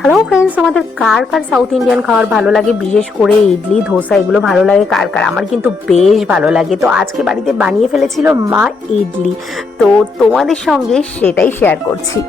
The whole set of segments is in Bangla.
হ্যালো ফ্রেন্ডস তোমাদের কার কার সাউথ ইন্ডিয়ান খাবার ভালো লাগে? বিশেষ করে ইডলি ধোসা এগুলো ভালো লাগে কার কার? আমার কিন্তু বেশ ভালো লাগে। তো আজকে বাড়িতে বানিয়ে ফেলেছিল মা ইডলি। তো তোমাদের সঙ্গে সেটাই শেয়ার করছি।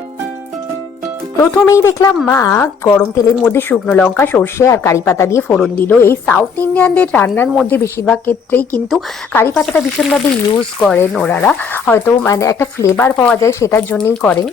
প্রথমেই দেখলাম মা গরম তেলের মধ্যে শুকনো লঙ্কা সর্ষে আর কারি পাতা দিয়ে ফোড়ন দিল। এই সাউথ ইন্ডিয়ানদের রান্নার মধ্যে বেশিরভাগ ক্ষেত্রেই কিন্তু কারি পাতাটা ভীষণভাবে ইউজ করেন ওনারা। হয়তো মানে একটা ফ্লেভার পাওয়া যায় সেটার জন্যই করেন।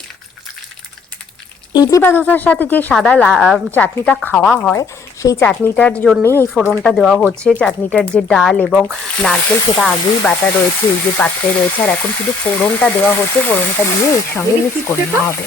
ইডলি বা ধোসার সাথে যে সাদা চাটনিটা খাওয়া হয় সেই চাটনিটার জন্যই এই ফোড়নটা দেওয়া হচ্ছে। চাটনিটার যে ডাল এবং নারকেল সেটা আগেই বাটা রয়েছে এই যে পাত্রে রয়েছে। আর এখন শুধু ফোড়নটা দেওয়া হচ্ছে ফোড়নটা দিয়ে এর সঙ্গে মিক্স করে নেওয়া হবে।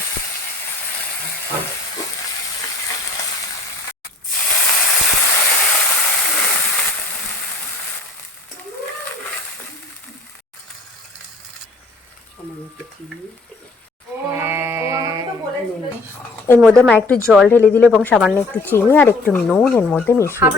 এর মধ্যে মা একটু জল ঢেলে দিল এবং সামান্য একটু চিনি আর একটু নুন এর মধ্যে মিশিয়ে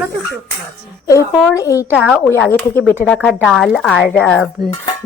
এরপর এইটা ওই আগে থেকে বেটে রাখা ডাল আর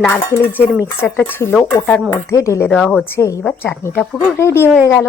নারকেলের যে মিক্সচারটা ছিল ওটার মধ্যে ঢেলে দেওয়া হচ্ছে। এইবার চাটনিটা পুরো রেডি হয়ে গেল।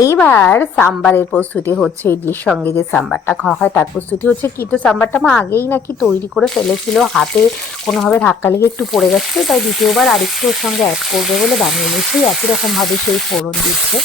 এইবার সাম্বারের প্রস্তুতি হচ্ছে ইডলির সঙ্গে যে সাম্বারটা খাওয়া হয় তার প্রস্তুতি হচ্ছে কিন্তু সাম্বারটা মা আগেই নাকি তৈরি করে ফেলেছিল হাতে কোনোভাবে ধাক্কা লেগে একটু পড়ে গেছে তাই দ্বিতীয়বার আরেকটু ওর সঙ্গে অ্যাড করবে বলে বানিয়ে নিয়েছি একই রকমভাবে সেই ফোড়ন দিচ্ছে।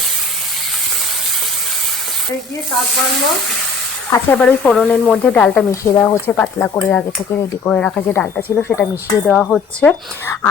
আচ্ছা এবার ওই ফোড়নের মধ্যে ডালটা মিশিয়ে দেওয়া হচ্ছে পাতলা করে আগে থেকে রেডি করে রাখা যে ডালটা ছিল সেটা মিশিয়ে দেওয়া হচ্ছে।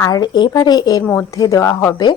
আর এবারে এর মধ্যে দেওয়া হবে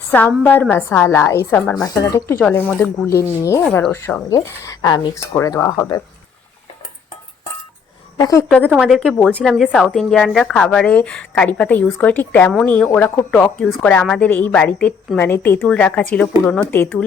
সাম্বার মশালা। এই সাম্বার মশালাটা একটু জলের মধ্যে গুলে নিয়ে এবার ওর সঙ্গে মিক্স করে দেওয়া হবে। দেখো, একটু আগে তোমাদেরকে বলছিলাম যে সাউথ ইন্ডিয়ানরা খাবারে কারি পাতা ইউজ করে, ঠিক তেমনই ওরা খুব টক ইউজ করে। আমাদের এই বাড়িতে মানে তেঁতুল রাখা ছিল, পুরনো তেঁতুল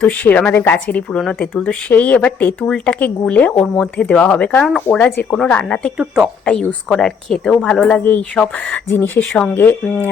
তো সে আমাদের গাছেরই পুরনো তেঁতুল। তো সেই এবার তেঁতুলটাকে গুলে ওর মধ্যে দেওয়া হবে। কারণ ওরা যে কোনো রান্নাতে একটু টকটা ইউজ করে আর খেতেও ভালো লাগে এই সব জিনিসের সঙ্গে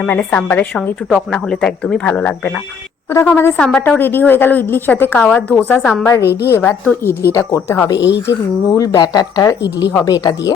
মানে সাম্বারের সঙ্গে একটু টক না হলে তো একদমই ভালো লাগবে না। তো দেখো আমাদের সাম্বারটাও রেডি হয়ে গেল ইডলির সাথে খাওয়া ধোসা সাম্বার রেডি এবার তো ইডলিটা করতে হবে। এই যে মূল ব্যাটারটার ইডলি হবে এটা দিয়ে।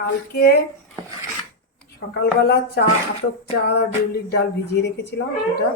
কালকে সকালবেলা চা আতপ চা আর বিউলির ডাল ভিজিয়ে রেখেছিলাম সেটা।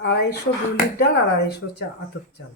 আড়াইশো বিউলির ডাল আর আড়াইশো চা আতপ চাল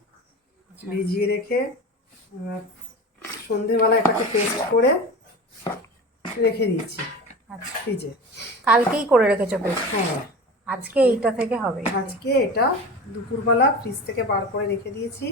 ভিজিয়ে রেখে সন্ধেবেলা এটাকে পেস্ট করে রেখে দিয়েছি। ফ্রিজে কালকেই করে রেখেছো বেশ হ্যাঁ। আজকে এইটা থেকে হবে। আজকে এটা দুপুরবেলা ফ্রিজ থেকে বার করে রেখে দিয়েছি।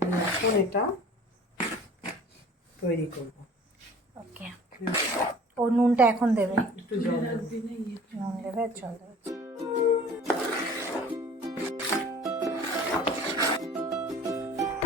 এখন এটা তৈরি করব। ওকে। ও নুনটা এখন দেবে। একটু জল দেবো। নুন দেবে আর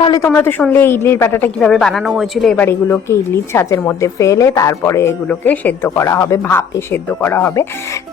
তাহলে তোমরা তো শুনলে, ইডলির বাটাটা কীভাবে বানানো হয়েছিল। এবার এগুলোকে ইডলির ছাঁচের মধ্যে ফেলে তারপরে এগুলোকে সেদ্ধ করা হবে ভাপে সেদ্ধ করা হবে।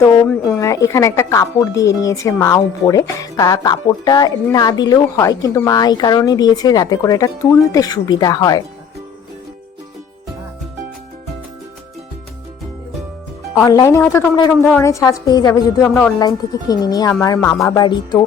তো এখানে একটা কাপড় দিয়ে নিয়েছে মা উপরে। কাপড়টা না দিলেও হয়, কিন্তু মা এই কারণে দিয়েছে যাতে করে এটা তুলতে সুবিধা হয়। অনলাইনে হয়তো তোমরা এরকম ধরনের ছাঁচ পেয়ে যাবে, যদিও আমরা অনলাইন থেকে কিনে নিই। আমার মামা বাড়ি তো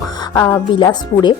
বিলাসপুরে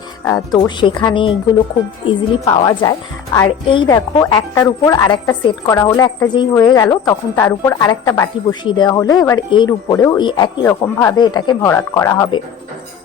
তো সেখানে এগুলো খুব ইজিলি পাওয়া যায়। আর এই দেখো, একটার উপর আর একটা সেট করা হলো, একটা যেই হয়ে গেল, তখন তার উপর আর একটা বাটি বসিয়ে দেওয়া হলো। এবার এর উপরেও এই একই রকমভাবে এটাকে ভরাট করা হবে।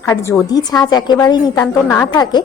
আর যদি ছাঁচ একেবারেই নিতান্ত না থাকে,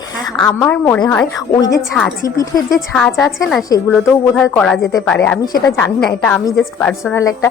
আমার মনে হয় ওই যে ছাঁচি পিঠের যে ছাঁচ আছে না, সেগুলোতেও বোধহয় করা যেতে পারে। আমি সেটা জানি না, এটা আমি জাস্ট পার্সোনাল একটা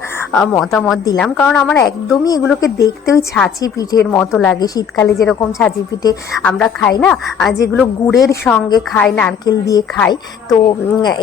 মতামত দিলাম। কারণ আমার একদমই এগুলোকে দেখতে ওই ছাঁচি পিঠের মতো লাগে। শীতকালে যেরকম ছাঁচি পিঠে আমরা খাই না যেগুলো গুড়ের সঙ্গে খাই নারকেল দিয়ে খাই, তো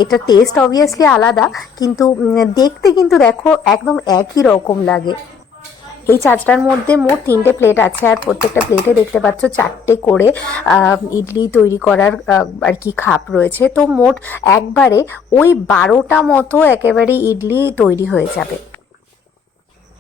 এটা টেস্ট অবভিয়াসলি আলাদা, কিন্তু দেখতে কিন্তু দেখো একদম একই রকম লাগে। এই চারটার মধ্যে মোট তিনটে প্লেট আছে আর প্রত্যেকটা প্লেটে দেখতে পাচ্ছ চারটে করে ইডলি তৈরি করার আর কি খাপ রয়েছে। তো মোট একবারে ওই বারোটা মতো একেবারে ইডলি তৈরি হয়ে যাবে।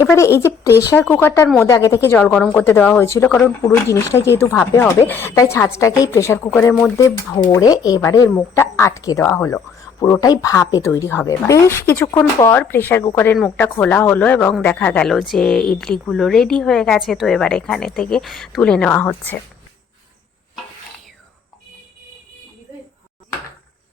এবারে এই যে প্রেশার কুকারটার মধ্যে আগে থেকে জল গরম করতে দেওয়া হয়েছিল, কারণ পুরো জিনিসটাই যেহেতু ভাপে হবে, তাই ছাঁচটাকেই প্রেশার কুকারের মধ্যে ভরে এবারে এর মুখটা আটকে দেওয়া হলো। পুরোটাই ভাপে তৈরি হবে বেশ কিছুক্ষণ পর প্রেশার কুকারের মুখটা খোলা হলো এবং দেখা গেল যে ইডলিগুলো রেডি হয়ে গেছে, তো এবার এখানে থেকে তুলে নেওয়া হচ্ছে।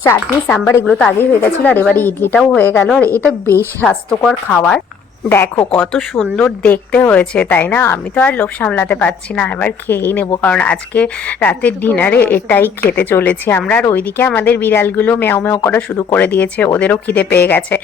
চাটনি, সাম্বার, এগুলো তো আগেই হয়ে গেছিল, আর এবারে ইডলিটাও হয়ে গেল, আর এটা বেশ স্বাস্থ্যকর খাবার। দেখো কত সুন্দর দেখতে হয়েছে তাই না? আমি তো আর লোভ সামলাতে পারছি না এবার খেয়েই নেব কারণ আজকে রাতের ডিনারে এটাই খেতে চলেছি আমরা আর ওইদিকে আমাদের বিড়ালগুলো মেও মেও করা শুরু করে দিয়েছে ওদেরও খিদে পেয়ে গেছে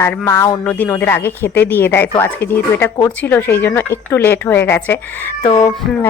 আর মা অন্যদিন ওদের আগে খেতে দিয়ে দেয় তো আজকে যেহেতু এটা করছিল সেই জন্য একটু লেট হয়ে গেছে তো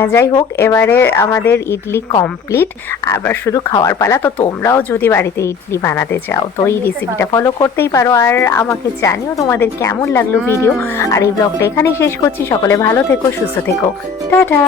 যাই হোক এবারে আমাদের ইডলি কমপ্লিট আবার শুধু খাওয়ার পালা তো তোমরাও যদি বাড়িতে ইডলি বানাতে চাও তো এই রেসিপিটা ফলো করতেই পারো আর আমাকে জানিও তোমাদের কেমন লাগল ভিডিও আর এই ব্লগটা এখানেই শেষ করছি। সকলে ভালো থেকো সুস্থ থেকো। টাটা!